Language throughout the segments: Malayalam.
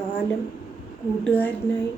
കാലം കൂട്ടുകാരനായി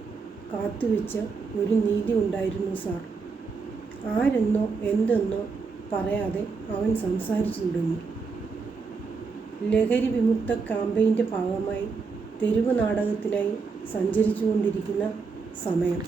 കാത്തുവെച്ച ഒരു നീതി ഉണ്ടായിരുന്നു സാർ. ആരെന്നോ എന്തെന്നോ പറയാതെ അവൻ സംസാരിച്ചു തുടങ്ങി ലഹരി വിമുക്ത ക്യാമ്പയിന്റെ ഭാഗമായി തെരുവ് നാടകത്തിനായി സഞ്ചരിച്ചുകൊണ്ടിരിക്കുന്ന സമയം.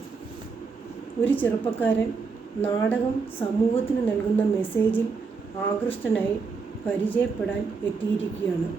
ഒരു ചെറുപ്പക്കാരൻ നാടകം സമൂഹത്തിന് നൽകുന്ന മെസ്സേജിൽ ആകൃഷ്ടനായി പരിചയപ്പെടാൻ എത്തിയിരിക്കുകയാണ്.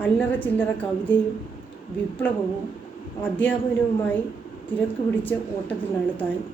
അല്ലറ ചില്ലറ കവിതയും വിപ്ലവവും അധ്യാപനവുമായി തിരക്ക് പിടിച്ച ഓട്ടത്തിലാണ് താൻ.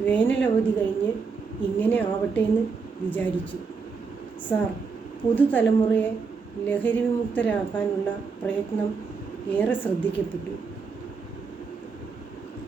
വേനലവധി കഴിഞ്ഞ് ഇങ്ങനെ ആവട്ടെ എന്ന് വിചാരിച്ചു. സാർ പുതുതലമുറയെ ലഹരി വിമുക്തരാക്കാനുള്ള പ്രയത്നം ഏറെ ശ്രദ്ധിക്കപ്പെട്ടു.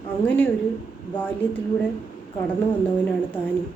അങ്ങനെ ഒരു ബാല്യത്തിലൂടെ കടന്നു വന്നവനാണ് താനും.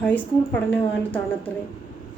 ഹൈസ്കൂൾ പഠനകാലത്താണത്രേ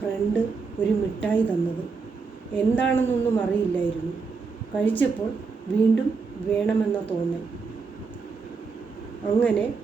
ഫ്രണ്ട് ഒരു മിഠായി തന്നത്. എന്താണെന്നൊന്നും അറിയില്ലായിരുന്നു. കഴിച്ചപ്പോൾ വീണ്ടും വേണമെന്ന തോന്നൽ. അങ്ങനെ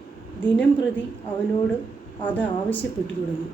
ദിനം പ്രതി അവനോട് അത് ആവശ്യപ്പെട്ടു തുടങ്ങി.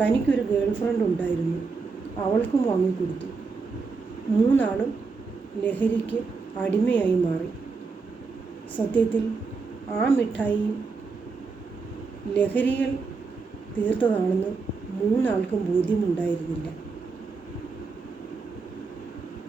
തനിക്കൊരു ഗേൾ ഫ്രണ്ട് ഉണ്ടായിരുന്നു. അവൾക്കും വാങ്ങിക്കൊടുത്തു. മൂന്നാളും ലഹരിക്ക് അടിമയായി മാറി. സത്യത്തിൽ ആ മിഠായി ലഹരികൾ തീർത്തതാണെന്ന് മൂന്നാൾക്കും ബോധ്യമുണ്ടായിരുന്നില്ല.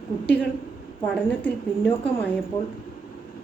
കുട്ടികൾ പഠനത്തിൽ പിന്നോക്കമായപ്പോൾ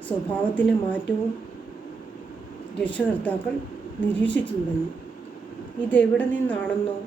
സ്വഭാവത്തിലെ മാറ്റവും രക്ഷകർത്താക്കൾ നിരീക്ഷിച്ചു തുടങ്ങി ഇതെവിടെ നിന്നാണെന്നോ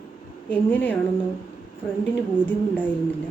എങ്ങനെയാണെന്നോ ഫ്രണ്ടിന് ബോധ്യമുണ്ടായിരുന്നില്ല.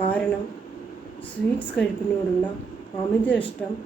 കാരണം സ്വീറ്റ്സ് കഴിപ്പിനോടുള്ള അമിത ഇഷ്ടം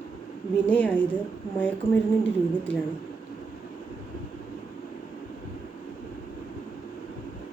വിനയായത് മയക്കുമരുന്നിന്റെ രൂപത്തിലാണ്.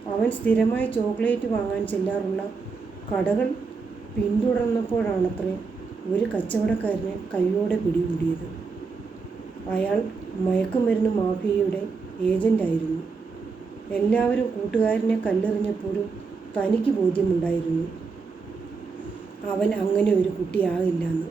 അവൻ സ്ഥിരമായി ചോക്ലേറ്റ് വാങ്ങാൻ ചെല്ലാറുള്ള കടകൾ പിന്തുടർന്നപ്പോഴാണത്രേ ഒരു കച്ചവടക്കാരനെ കൈയോടെ പിടികൂടിയത്. അയാൾ മയക്കുമരുന്ന് മാഫിയയുടെ ഏജന്റായിരുന്നു എല്ലാവരും കൂട്ടുകാരനെ കല്ലെറിഞ്ഞപ്പോഴും തനിക്ക് ബോധ്യമുണ്ടായിരുന്നു. അവൻ അങ്ങനെ ഒരു കുട്ടിയാകില്ലെന്ന്.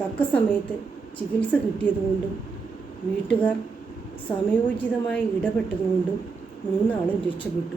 തക്ക സമയത്ത് ചികിത്സ കിട്ടിയതുകൊണ്ടും വീട്ടുകാർ സമയോചിതമായി ഇടപെട്ടതുകൊണ്ടും മൂന്നാളും രക്ഷപ്പെട്ടു.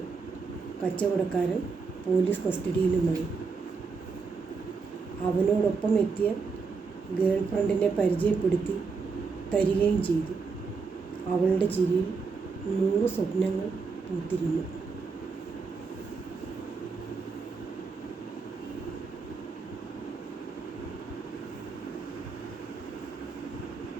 കച്ചവടക്കാരൻ പോലീസ് കസ്റ്റഡിയിലുമായി. അവനോടൊപ്പം എത്തിയ ഗേൾ ഫ്രണ്ടിനെ പരിചയപ്പെടുത്തി തരികയും ചെയ്തു. അവളുടെ ചിരിയിൽ നൂറ് സ്വപ്നങ്ങൾ പൂത്തിരുന്നു.